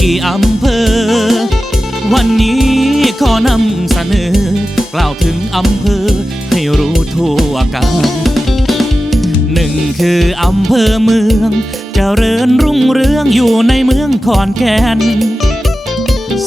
กี่อำเภอ วันนี้ขอนำเสนอ กล่าวถึงอำเภอให้รู้ทั่วกันหนึ่งคืออำเภอเมืองเจริญรุ่งเรืองอยู่ในเมืองขอนแก่น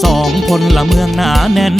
สองพลละเมืองหนาแน่น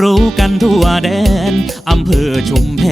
รู้กันทั่วแดนอำเภอชุมแพ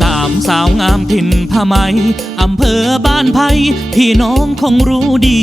สามสาวงามถิ่นผ้าไหมอำเภอบ้านไผ่พี่น้องคงรู้ดี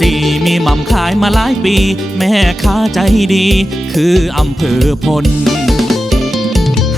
สี่มีหม่ำขายมาหลายปี แม่ค้าใจดี คืออำเภอพล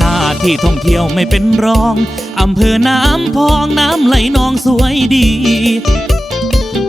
ห้าที่ท่องเที่ยวไม่เป็นรองอำเภอน้ำพองน้ำไหลนองสวยดี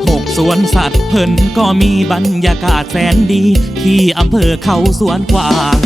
หกสวนสัตว์เพิ่นก็มีบรรยากาศแสนดี ที่อำเภอเขาสวนกวาง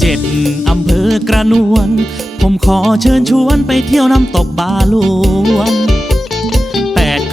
เจ็ดอำเภอกระนวลผมขอเชิญชวนไปเที่ยวน้ำตกบาหลวง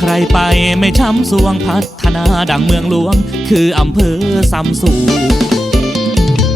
ใครไปไม่ช้ำสวงพัฒนาดังเมืองหลวง คืออำเภอซัมสู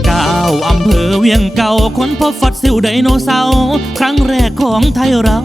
เก้าอำเภอเวียงเก่าค้นพบฟอสซิลไดโนเสาร์ครั้งแรกของไทยเรา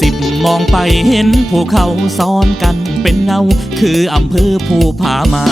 สิบมองไปเห็นภูเขาซ้อนกันเป็นเงา คืออำเภอภูผามา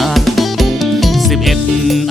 สิบเอ็ด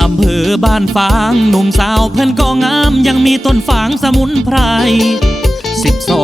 อำเภอบ้านฟาง หนุ่มสาวเพื่อนก็งามยังมีต้นฝางสมุนไพร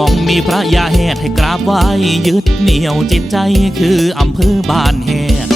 องมีพระยาแหดให้กราบไหว้ ยึดเหนี่ยวจิตใจคืออำเภอบ้านแหด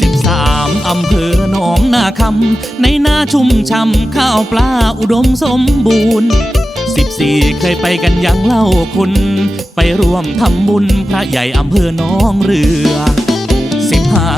สิบสามอำเภอหนองนาคำในนาชุ่มช่ำข้าวปลาอุดมสมบูรณ์สิบสี่เคยไปกันยังเล่าคุณ ไปร่วมทำบุญพระใหญ่อำเภอหน้องเรือสิบห้า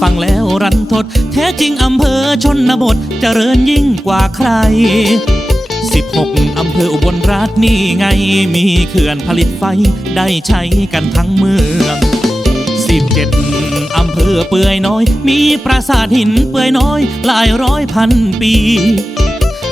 ฟังแล้วรันทด แท้จริงอำเภอชนบทเจริญยิ่งกว่าใครสิบหก อำเภออุบลราชนี่ไง มีเขื่อนผลิตไฟได้ใช้กันทั้งเมืองสิบเจ็ดอำเภอเปื่อยน้อย มีปราสาทหินเปื่อยน้อย หลายร้อยพันปี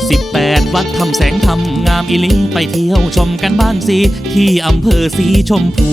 สิบแปดวัดทำแสงธรรมงามอิลีไปเที่ยวชมกันบ้างสิ ที่อำเภอสีชมพู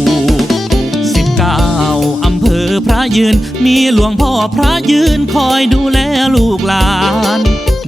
สิบเก้าอำเภอพระยืน มีหลวงพ่อพระยืนคอยดูแลลูกหลาน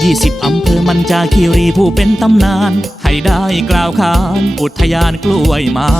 ยี่สิบอำเภอมันจาคีรีผู้เป็นตำนาน ให้ได้กล่าวขานอุทยานกล้วยไม้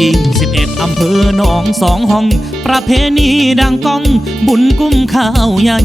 ยี่สิบเอ็ดอำเภอหนองสองห้อง ประเพณีดังก้อง บุญกุ้มข้าวใหญ่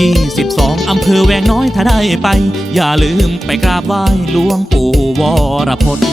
ยี่สิบสองอำเภอแวงน้อยถ้าได้ไป อย่าลืมไปกราบไหว้หลวงปู่วรพจน์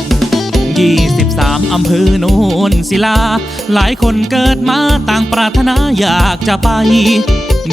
ยี่สิบสามอำเภอโนนศิลา หลายคนเกิดมาต่างปรารถนาอยากจะไป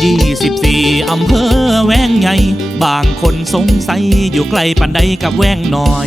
ยี่สิบสี่อำเภอแวงใหญ่ บางคนสงสัยอยู่ไกลปันใดกับแวงน้อย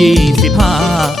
ยี่สิบห้า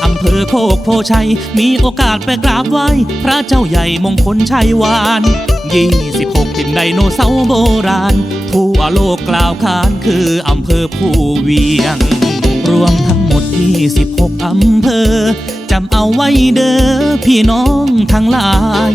อำเภอโคกโพชัย มีโอกาสไปกราบไหว้ พระเจ้าใหญ่มงคลชัยวานยี่สิบหกถิ่นไดโนเสาร์โบราณ ทั่วโลกกล่าวขานคืออำเภอผู้เวียง รวมทั้งหมด 26 อำเภอจำเอาไว้เด้อพี่น้องทั้งหลาย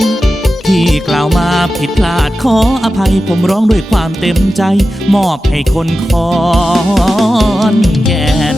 ที่กล่าวมาผิดพลาดขออภัยผมร้องด้วยความเต็มใจ มอบให้คนคอนแก่น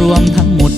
รวมทั้งหมด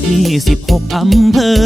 26 อำเภอ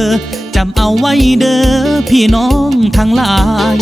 จำเอาไว้เด้อพี่น้องทั้งหลาย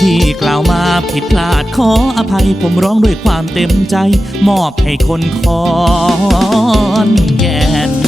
ที่กล่าวมาผิดพลาดขออภัยผมร้องด้วยความเต็มใจ มอบให้คนคอนแก่น